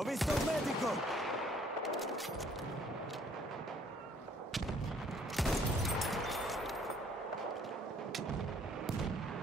Ho visto un medico!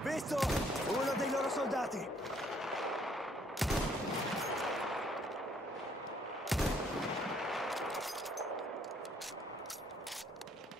Visto uno dei loro soldati!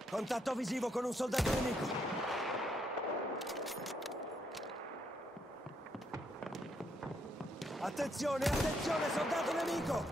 Contatto visivo con un soldato nemico! Attenzione, attenzione, soldato nemico!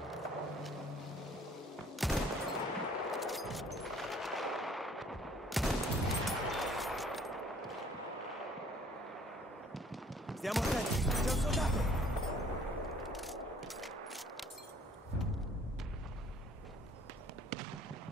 Stiamo attenti, c'è un soldato!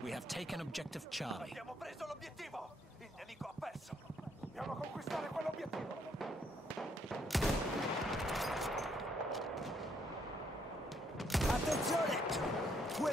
We have taken objective Charlie. Abbiamo preso l'obiettivo! Il nemico ha perso! Dobbiamo conquistare quell'obiettivo! Attenzione!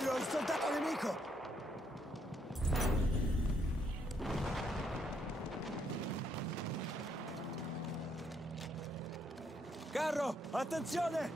Quello il soldato nemico! Carro, attenzione!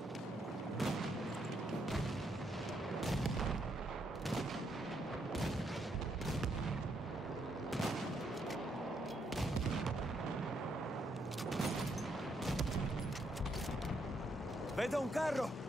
Vedo un carro!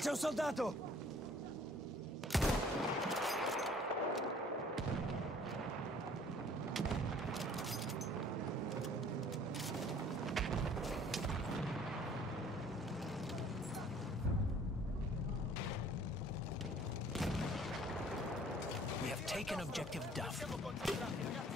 C'è un soldato! We have taken objective Duff.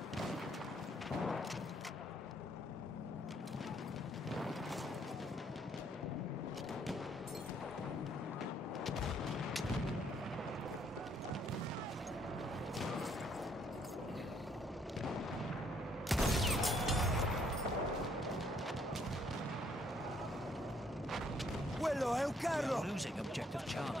Quello è un We're losing objective Charlie.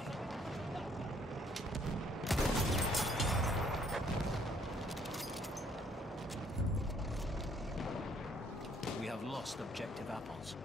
We have lost objective apples.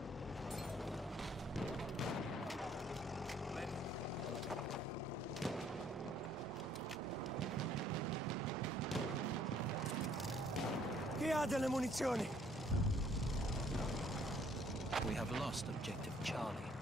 Chi ha delle munizioni? We have lost objective Charlie.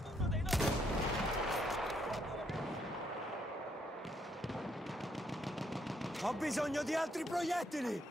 Ho bisogno di altri proiettili!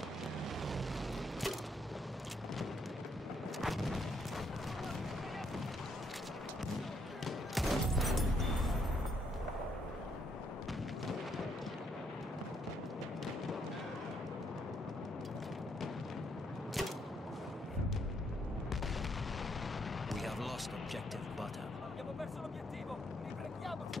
Objective butter. Abbiamo perso l'obiettivo! Riprendiamoci!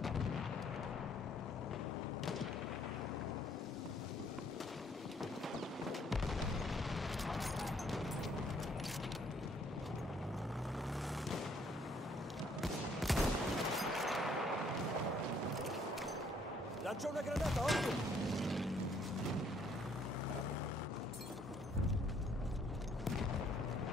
Lancio una granata, occhio!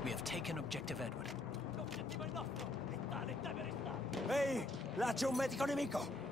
We have taken objective Edward. Restare! Ehi, là c'è un medico nemico!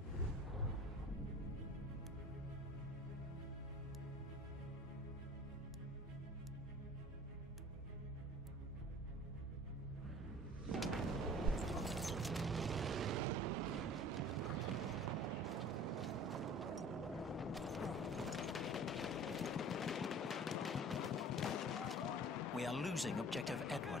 Losing objective Edward.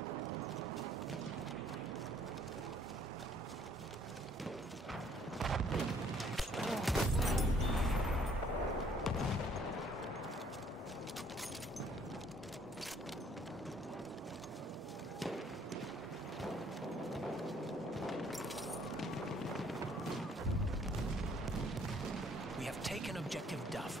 We have taken objective Duff.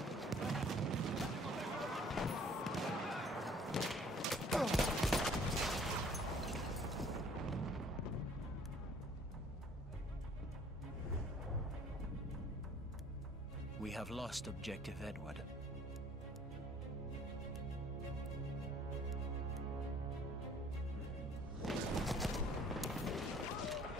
We have lost objective Edward.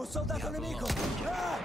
Un soldato We have nemico! lost objective Ah!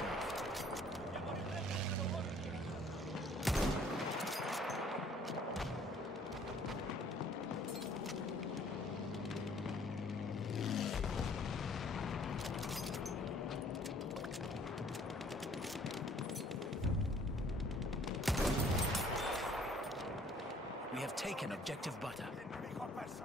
We have taken objective butter. Il nemico ha perso.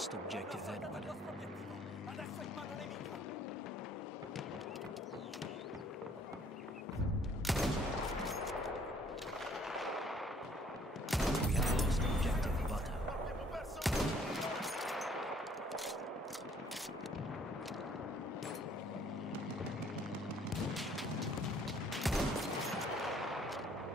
Lost objective Edward. Adesso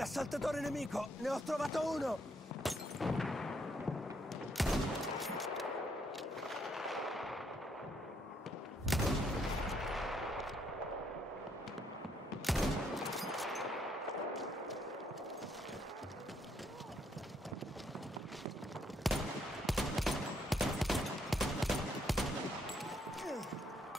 assaltatore nemico! Ne ho trovato uno!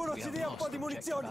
Qualcuno ci dia un po' di munizioni!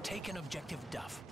Have taken objective Duff.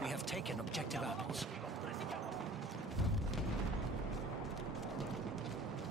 We have taken objective apples.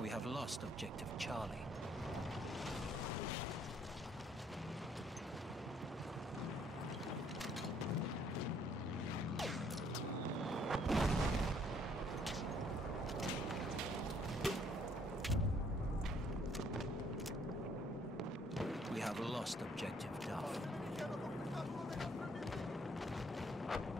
We have lost objective Charlie.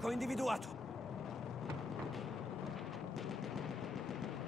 Nemico individuato!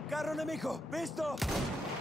Carro nemico, visto!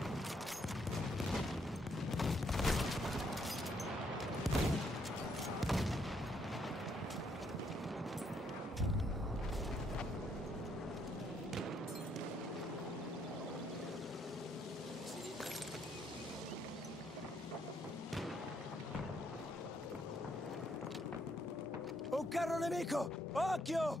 Un carro nemico! Occhio!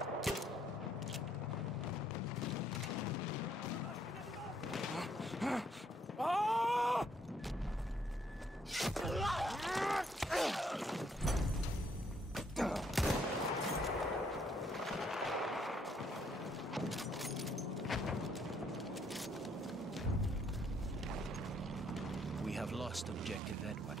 We have lost objective Edward.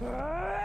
Lost.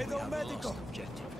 Vedo We have medico! lost objective.